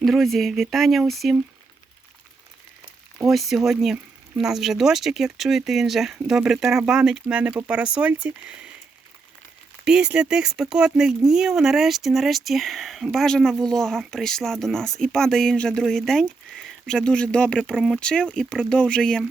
Друзі, вітання усім. Ось сьогодні у нас вже дощик, як чуєте, він вже добре тарабанить в мене по парасольці. Після тих спекотних днів, нарешті, нарешті, бажана волога прийшла до нас. І падає він вже другий день, вже дуже добре промочив і продовжує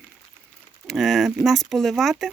е, нас поливати.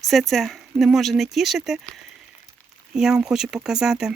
Все це не може не тішити. Я вам хочу показати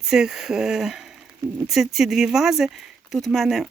цих, е, ці, ці дві вази. Тут в мене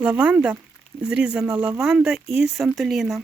лаванда, зрізана лаванда і сантоліна.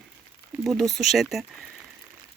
Буду сушити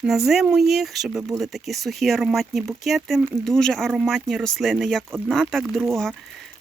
на зиму їх, щоб були такі сухі ароматні букети. Дуже ароматні рослини, як одна, так друга.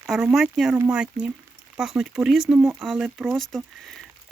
Ароматні, ароматні. Пахнуть по-різному, але просто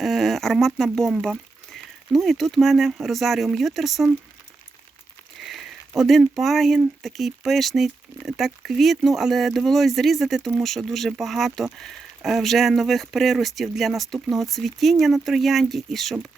е, ароматна бомба. Ну і тут в мене Розаріум Ютерсон. Один пагін, такий пишний, так квітнув, але довелось зрізати, тому що дуже багато е, вже нових приростів для наступного цвітіння на троянді. І щоб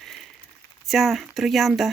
ця троянда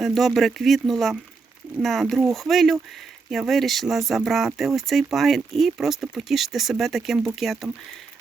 е, добре квітнула на другу хвилю, я вирішила забрати ось цей пагін і просто потішити себе таким букетом.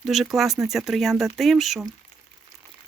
Дуже класна ця троянда тим, що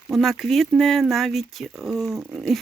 вона квітне навіть е,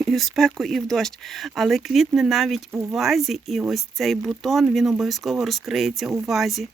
і в спеку, і в дощ, але квітне навіть у вазі, і ось цей бутон він обов'язково розкриється у вазі.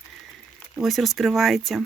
Ось розкривається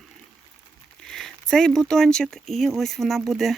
цей бутончик, і ось вона буде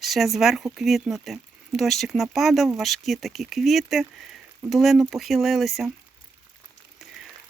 ще зверху квітнути. Дощик нападав, важкі такі квіти в долину похилилися.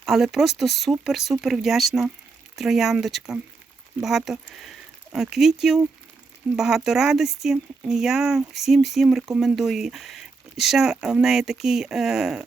Але просто супер-супер вдячна трояндочка. Багато е, квітів, багато радості. Я всім-всім рекомендую. Ще в неї такий е,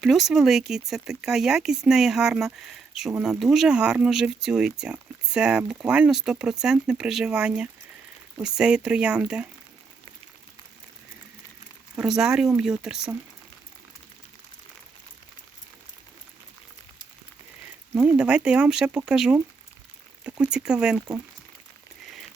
плюс великий, це така якість в неї гарна, що вона дуже гарно живцюється. Це буквально 100% приживання ось цієї троянди. Розаріум Ютерсон. Ну і давайте я вам ще покажу таку цікавинку.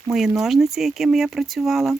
Мої ножниці, якими я працювала.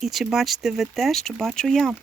І чи бачите ви те, що бачу я?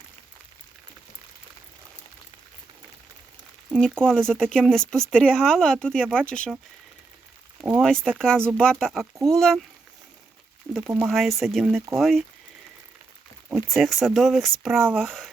Ніколи за таким не спостерігала, а тут я бачу, що ось така зубата акула допомагає садівникові у цих садових справах.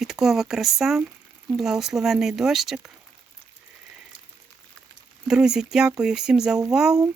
Квіткова краса, благословений дощик. Друзі, дякую всім за увагу.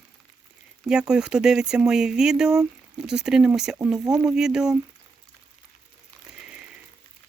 Дякую, хто дивиться моє відео. Зустрінемося у новому відео.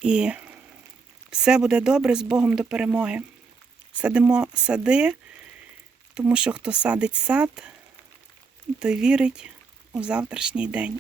І все буде добре з Богом до перемоги. Садимо сади, тому що хто садить сад, той вірить у завтрашній день.